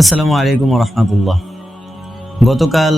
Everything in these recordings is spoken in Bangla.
আসসালামু আলাইকুম রহমতুল্লাহ গতকাল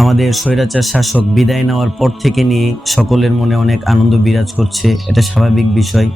আমাদের স্বৈরাচার শাসক বিদায় নেওয়ার পর থেকে নিয়ে সকলের মনে অনেক আনন্দ বিরাজ করছে, এটা স্বাভাবিক বিষয়।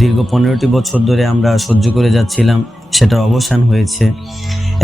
দীর্ঘ পনেরোটি বছর ধরে আমরা সহ্য করে যাচ্ছিলাম, সেটা অবসান হয়েছে।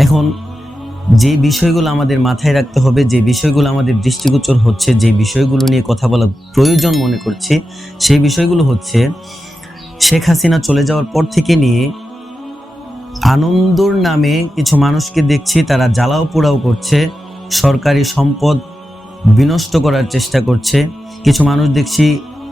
এখন যে বিষয়গুলো আমাদের মাথায় রাখতে হবে, যে বিষয়গুলো আমাদের দৃষ্টিগোচর হচ্ছে, যে বিষয়গুলো নিয়ে কথা বলা প্রয়োজন মনে করছি, সেই বিষয়গুলো হচ্ছে শেখ হাসিনা চলে যাওয়ার পর থেকে নিয়ে আনন্দর নামে কিছু মানুষকে দেখছি, তারা জ্বালাও পোড়াও করছে, সরকারি সম্পদ বিনষ্ট করার চেষ্টা করছে। কিছু মানুষ দেখছি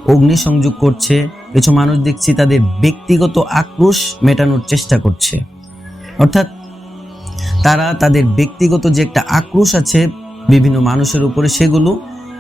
অগ্নিসংযোগ করছে, কিছু মানুষ দেখছি তাদের ব্যক্তিগত আক্রোশ মেটানোর চেষ্টা করছে। অর্থাৎ তারা তাদের ব্যক্তিগত যে একটা আক্রোশ আছে বিভিন্ন মানুষের উপরে, সেগুলো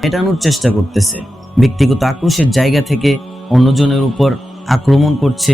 মেটানোর চেষ্টা করতেছে। ব্যক্তিগত আক্রোশের জায়গা থেকে অন্যজনের উপর আক্রমণ করছে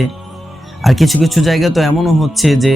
আর কিছু কিছু জায়গা তো এমনও হচ্ছে যে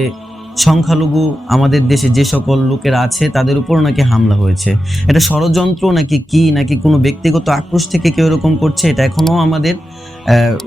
সংখ্যালঘু আমাদের দেশে যে সকল লোকেরা আছে, তাদের উপরও নাকি হামলা হয়েছে। এটা ষড়যন্ত্র নাকি কি, নাকি কোনো ব্যক্তিগত আক্রোশ থেকে কেউ এরকম করছে, এটা এখনও আমাদের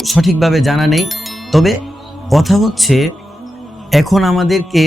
সঠিকভাবে জানা নেই। তবে কথা হচ্ছে, এখন আমাদেরকে,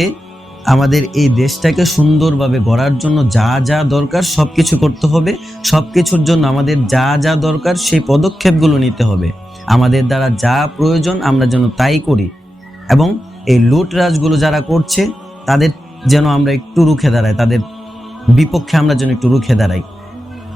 আমাদের এই দেশটাকে সুন্দরভাবে গড়ার জন্য যা যা দরকার সব কিছু করতে হবে। সব কিছুর জন্য আমাদের যা যা দরকার সেই পদক্ষেপগুলো নিতে হবে। আমাদের দ্বারা যা প্রয়োজন আমরা যেন তাই করি। এবং এই লুটরাজগুলো যারা করছে, তাদের যেন আমরা একটু রুখে দাঁড়াই, তাদের বিপক্ষে আমরা যেন একটু রুখে দাঁড়াই।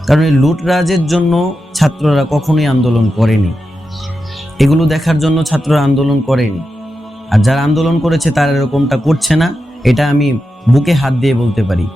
কারণ এই লুটরাজের জন্য ছাত্ররা কখনোই আন্দোলন করেনি। এগুলো দেখার জন্য ছাত্ররা আন্দোলন করেনি। আর যারা আন্দোলন করেছে, তারা এরকমটা করছে না, এটা আমি বুকে হাত দিয়ে বলতে পারি।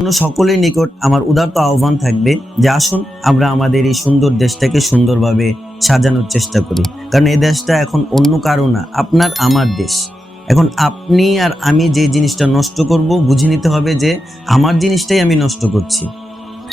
সকলের নিকট আমার উদারত আহ্বান থাকবে যে আসুন আমরা আমাদের এই সুন্দর দেশটাকে সুন্দরভাবে সাজানোর চেষ্টা করি। কারণ এই দেশটা এখন অন্য কারও না, আপনার আমার দেশ। এখন আপনি আর আমি যে জিনিসটা নষ্ট করব, বুঝে নিতে হবে যে আমার জিনিসটাই আমি নষ্ট করছি।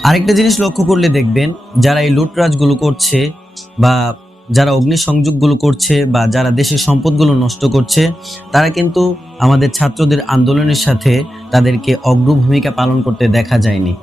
আরেকটা জিনিস লক্ষ্য করলে দেখবেন, যারা এই লুটরাজগুলো করছে বা যারা অগ্নিসংযোগগুলো করছে বা যারা দেশের সম্পদগুলো নষ্ট করছে, তারা কিন্তু আমাদের ছাত্রদের আন্দোলনের সাথে তাদেরকে অগ্র ভূমিকা পালন করতে দেখা যায়নি।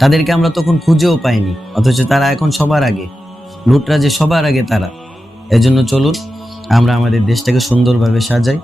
তাদেরকে আমরা তখন খুঁজেও পাইনি, অথচ তারা এখন সবার আগে। লুটরাজে সবার আগে তারা। এজন্য চলুন আমরা আমাদের দেশটাকে সুন্দরভাবে সাজাই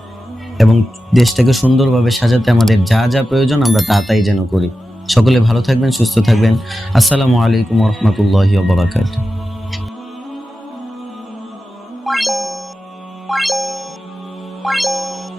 এবং দেশটাকে সুন্দরভাবে সাজাতে আমাদের যা যা প্রয়োজন আমরা তা তাই যেন করি। সকলে ভালো থাকবেন, সুস্থ থাকবেন। আসসালামু আলাইকুম রহমতুল্লাহি বারাকাতুহু। Thank you.